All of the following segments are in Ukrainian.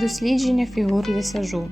Дослідження фігур лісажу.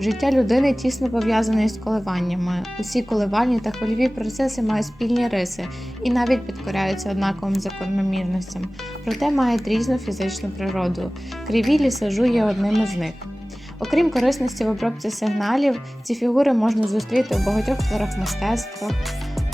Життя людини тісно пов'язане з коливаннями. Усі коливальні та хвильові процеси мають спільні риси і навіть підкоряються однаковим закономірностям, проте мають різну фізичну природу. Криві лісажу є одним із них. Окрім корисності в обробці сигналів, ці фігури можна зустріти у багатьох творах мистецтва,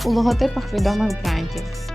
у логотипах відомих брендів.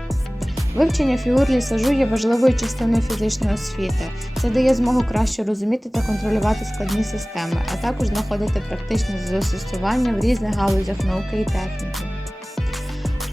Вивчення фігур лісажу є важливою частиною фізичної освіти. Це дає змогу краще розуміти та контролювати складні системи, а також знаходити практичне застосування в різних галузях науки і техніки.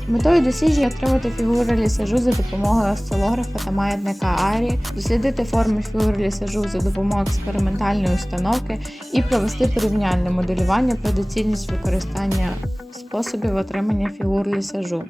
Метою дослідження отримати фігури лісажу за допомогою осцилографа та маятника Арі, дослідити форми фігур лісажу за допомогою експериментальної установки і провести порівняльне моделювання про доцільність використання способів отримання фігур лісажу.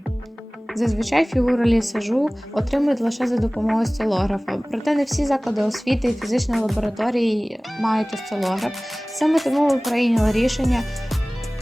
Зазвичай фігури лісажу отримують лише за допомогою осцилографа, проте не всі заклади освіти і фізичні лабораторії мають осцилограф. Саме тому ми прийняли рішення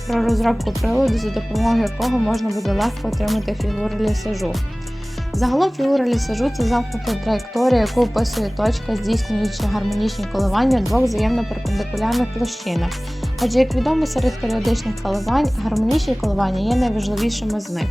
про розробку приладу, за допомогою якого можна буде легко отримати фігури лісажу. Загалом фігура лісажу це замкнута траєкторія, яку описує точка, здійснюючи гармонічні коливання двох взаємно перпендикулярних площинах. Адже, як відомо, серед періодичних коливань гармонічні коливання є найважливішими з них.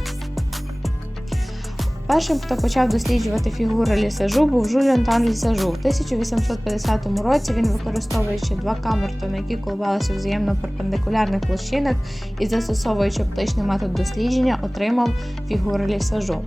Першим, хто почав досліджувати фігури лісажу, був Жюльен Тан Лісажу. В 1850 році він, використовуючи два камертони, які коливалися взаємно перпендикулярних площинах і застосовуючи оптичний метод дослідження, отримав фігури лісажу.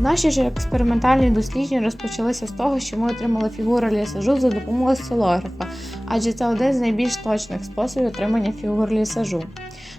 Наші ж експериментальні дослідження розпочалися з того, що ми отримали фігури лісажу за допомогою осцилографа, адже це один з найбільш точних способів отримання фігур лісажу.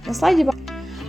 На слайді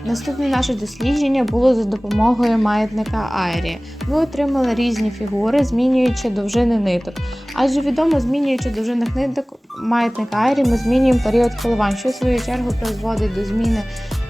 Наступне наше дослідження було за допомогою маятника Айрі. Ми отримали різні фігури, змінюючи довжини ниток. Адже відомо, змінюючи довжинних ниток маятника Айрі, ми змінюємо період коливань, що в свою чергу призводить до зміни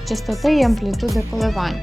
частоти і амплітуди коливань.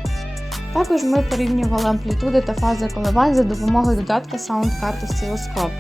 Також ми порівнювали амплітуди та фази коливань за допомогою додатка SoundCard Oscilloscope.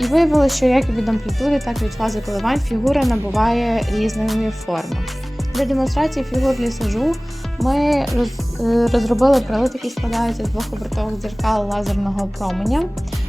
І виявилося, що як від амплітуди, так і від фази коливань фігура набуває різними формами. Для демонстрації фігур лісажу ми роз, е, розробили прилад, який складається з двох обертових дзеркал лазерного променя,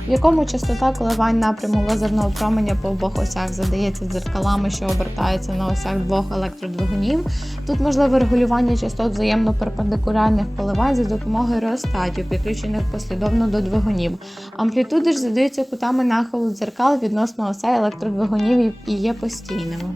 в якому частота коливань напряму лазерного променя по обох осях задається дзеркалами, що обертаються на осях двох електродвигунів. Тут можливе регулювання частот взаємно перпендикулярних коливань за допомогою реостатів, підключених послідовно до двигунів. Амплітуди ж задаються кутами нахилу дзеркал відносно осей електродвигунів і є постійними.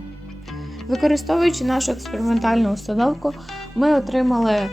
Використовуючи нашу експериментальну установку, ми отримали е,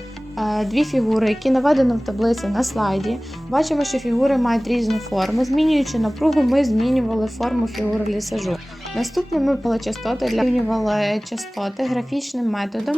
дві фігури, які наведено в таблиці на слайді. Бачимо, що фігури мають різну форму. Змінюючи напругу, ми змінювали форму фігури лісажу. Наступне ми полечастоти порівнювали частоти графічним методом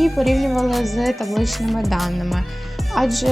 і порівнювали з табличними даними. Адже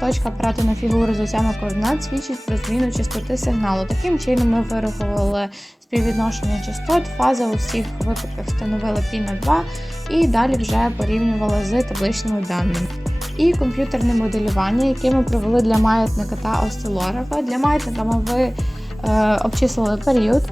точка перетину фігури з осями координат свідчить про зміну частоти сигналу. Таким чином ми вирахували співвідношення частот, фаза у всіх випадках встановили π на 2 і далі вже порівнювали з табличними даними. І комп'ютерне моделювання, яке ми провели для маятника та осцилографа. Для маятника ми е, обчислили період.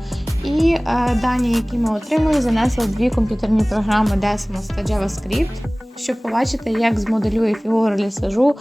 І е, дані, які ми отримали, занесли дві комп'ютерні програми Decimus та JavaScript, щоб побачити, як змоделює фігуру лісажу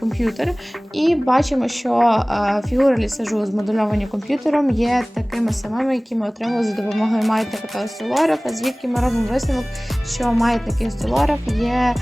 комп'ютер. І бачимо, що фігури лісажу, змодельовані комп'ютером, є такими самими, які ми отримали за допомогою маятника та осцилографа, звідки ми робимо висновок, що маятник і осцилограф є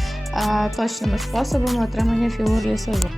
точними способами отримання фігур лісажу.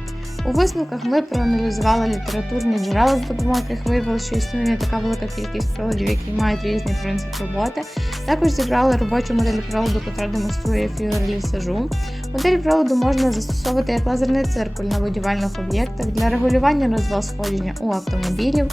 У висновках ми проаналізували літературні джерела, з допомогою яких виявили, що існує така велика кількість приладів, які мають різний принцип роботи. Також зібрали робочу модель приладу, яка демонструє фігури лісажу. Модель приладу можна застосовувати як лазерний циркуль на будівельних об'єктах для регулювання розвал сходження у автомобілів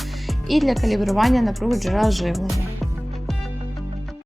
і для калібрування напруги джерел живлення.